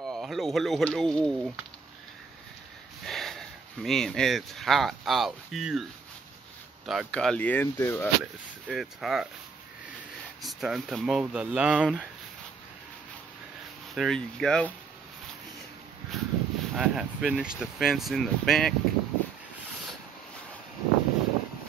Hello, hello, hello. Man, it's hot out here. Está caliente, vale. It's hot. It's time to mow the lawn. There you go. I have finished the fence in the back.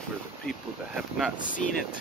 For the people that have not seen it,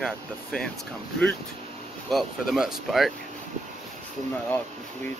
got the fence complete. Well, for the most part. Still not all complete.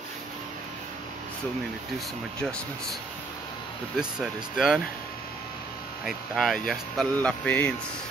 Still need to do some adjustments. But this side is done. Ahí está, ya está la fence.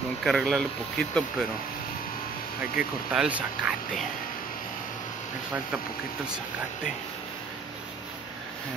Tengo que arreglarle poquito, pero hay que cortar el zacate. Me falta poquito el zacate.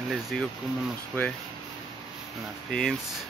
Les digo cómo nos fue la fence.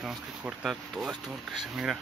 Tenemos que cortar todo esto porque se mira,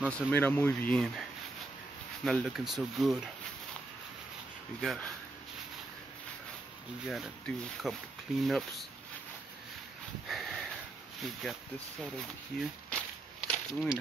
no se mira muy bien. Not looking so good. We gotta, we gotta do a couple cleanups. We got this side over here. Doing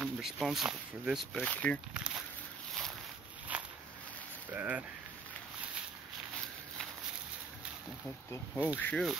I'm responsible for this back here. Bad. I have to, oh shoot.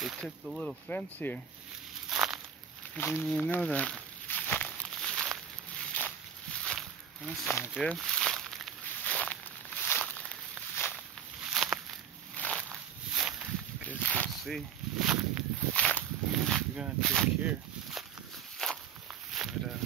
They took the little fence here. I didn't even know that. That's not good. Guess we'll see. We gotta take care. But uh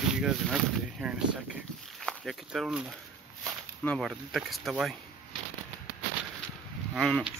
give you guys an update here in a second. Ya quitaron la, una bardita que estaba ahí. Vámonos.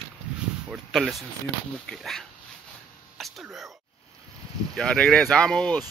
Ahorita les enseño cómo queda. Hasta luego. Ya regresamos.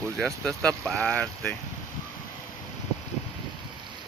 Pues ya está esta parte.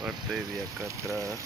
Parte de acá atrás.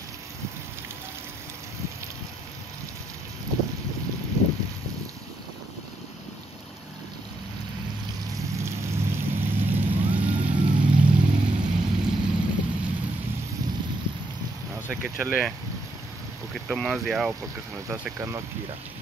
No sé qué echarle un poquito más de agua porque se me está secando aquí. Mira.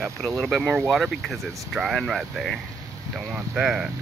Gotta put a little bit more water because it's drying right there. Don't want that.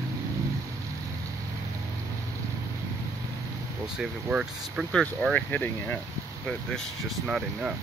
We'll see if it works. The sprinklers are hitting it, but there's just not enough.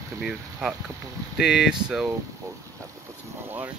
It's gonna be a hot couple of days, so we'll have to put some more water.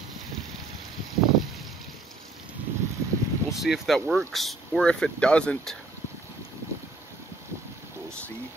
We'll see if that works or if it doesn't. We'll see.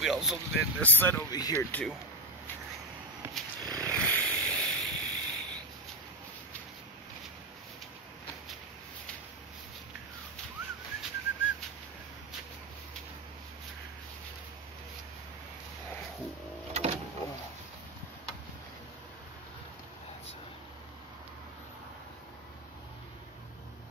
We also did this side over here too.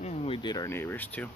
And we did our neighbors too.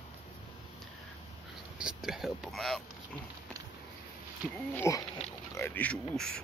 Just to help them out. Ooh, got the shoes.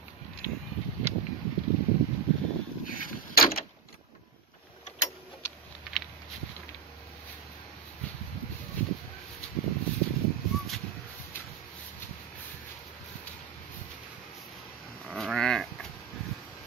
Alright.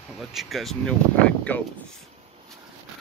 I'll let you guys know how it goes.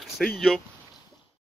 See ya.